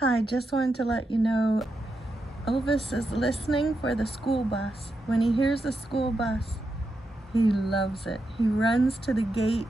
Hi, just wanted to let you know Elvis is listening for the school bus. When he hears the school bus, he loves it. He runs to the gate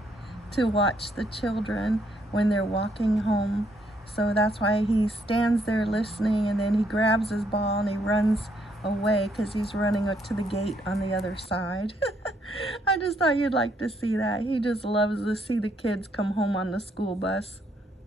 to watch the children when they're walking home. So that's why he stands there listening and then he grabs his ball and he runs away because he's running up to the gate on the other side. I just thought you'd like to see that. He just loves to see the kids come home on the school bus.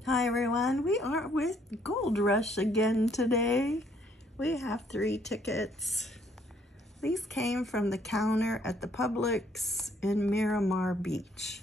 Hi everyone, we are with Gold Rush again today. We have three tickets. These came from the counter at the Publix in Miramar Beach.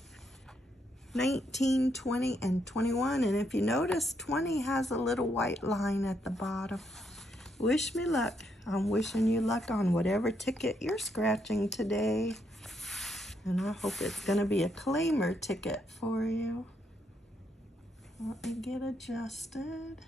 19, 20, and 21. And if you notice, 20 has a little white line at the bottom. Wish me luck. I'm wishing you luck on whatever ticket you're scratching today. And I hope it's going to be a claimer ticket for you. Let me get adjusted.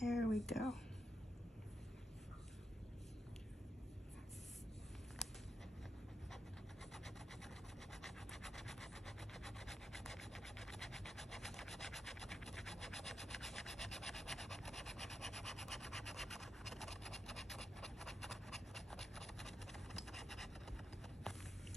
There we go.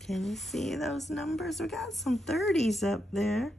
Can you see those numbers? We got some 30s up there.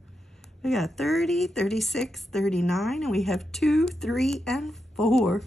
We got 30, 36, 39, and we have 2, 3, and 4.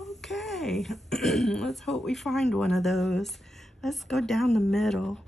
Okay, let's hope we find one of those. Let's go down the middle.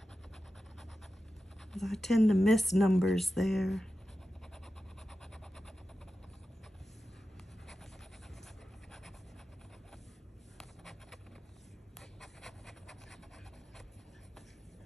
I tend to miss numbers there.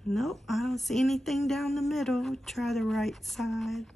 Nope, I don't see anything down the middle. Try the right side.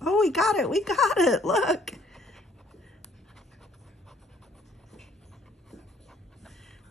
Oh, we got it. We got it. Look.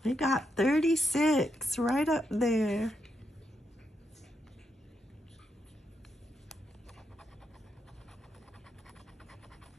We got 36 right up there.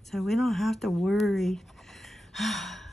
So we don't have to worry.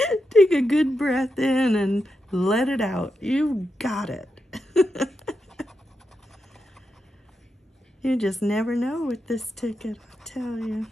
Take a good breath in and let it out. You got it. you just never know with this ticket, I tell you.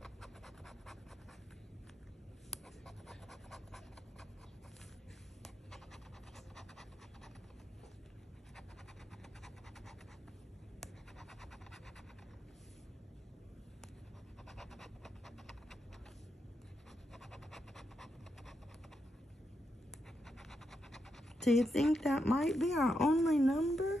Do you think that might be our only number?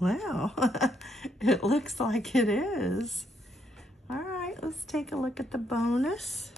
Well, it looks like it is. All right, let's take a look at the bonus.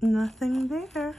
Nothing there.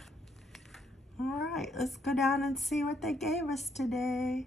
All right, let's go down and see what they gave us today.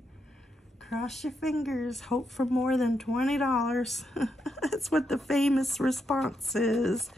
Cross your fingers, hope for more than $20. That's what the famous response is.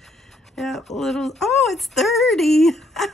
Yeah, little, oh, it's 30.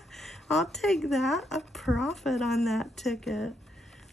I'll take that, a profit on that ticket.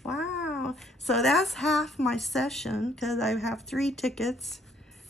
Wow. So that's half my session because I have three tickets,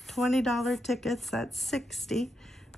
$20 tickets, that's 60.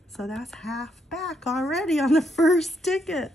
So that's half back already on the first ticket.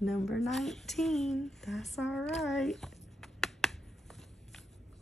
Number 19, that's all right.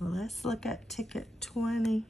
Let's look at ticket 20.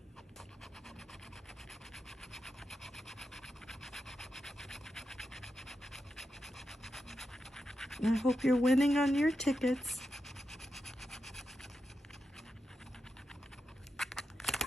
I hope you're winning on your tickets.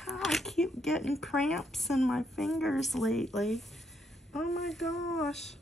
Oh, I keep getting cramps in my fingers lately. Oh my gosh,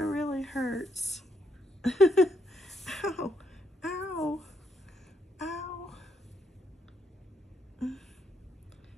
it really hurts. ow, ow, ow.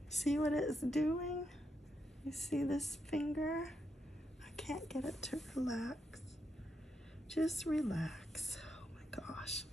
See what it's doing? You see this finger? I can't get it to relax. Just relax. Oh my gosh.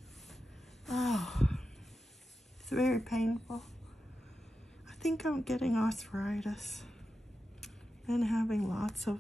Oh, it's very painful. I think I'm getting arthritis and having lots of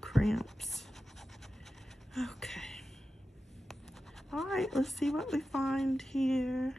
cramps. Okay. All right, let's see what we find here.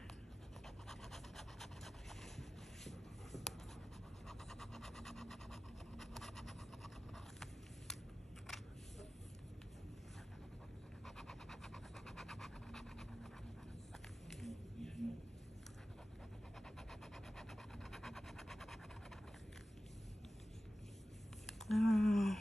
Oh,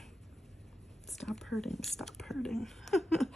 stop hurting, stop hurting.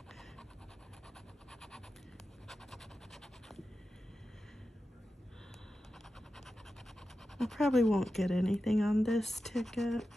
I probably won't get anything on this ticket.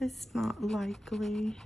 It's not likely.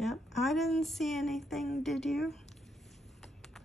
Yep, I didn't see anything, did you?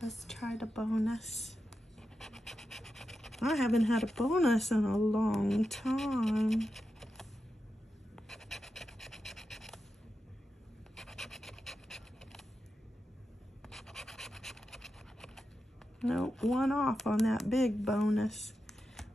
Let's try the bonus. I haven't had a bonus in a long time. Nope, one off on that big bonus.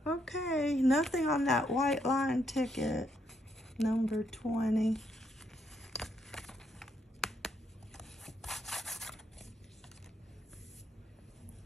Okay, nothing on that white line ticket. Number 20.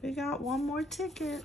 We got one more ticket.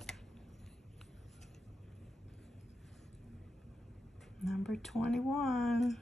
Number 21.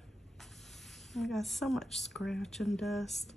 We got so much scratch and dust.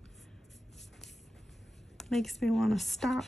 Makes me want to stop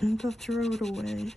and to throw it away.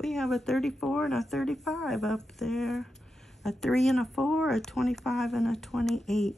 We have a 34 and a 35 up there. A 3 and a 4, a 25 and a 28.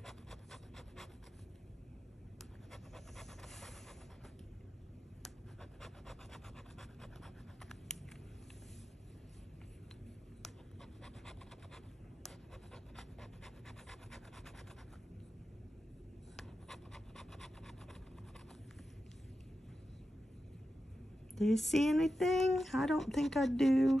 Do you see anything? I don't think I do.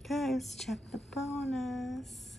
Okay, let's check the bonus.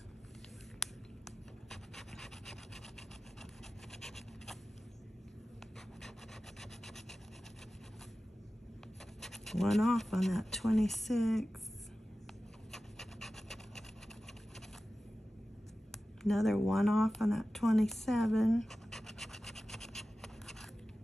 One off on that 26. Another one off on that 27.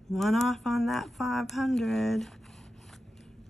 One off on that 500.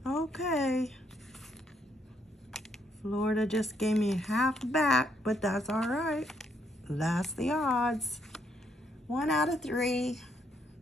Okay. Florida just gave me half back, but that's all right. That's the odds. One out of three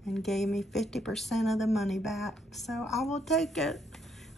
and gave me 50% of the money back. So I will take it.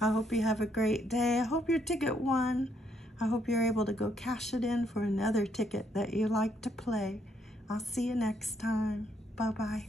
I hope you have a great day. I hope your ticket won. I hope you're able to go cash it in for another ticket that you like to play. I'll see you next time. Bye-bye.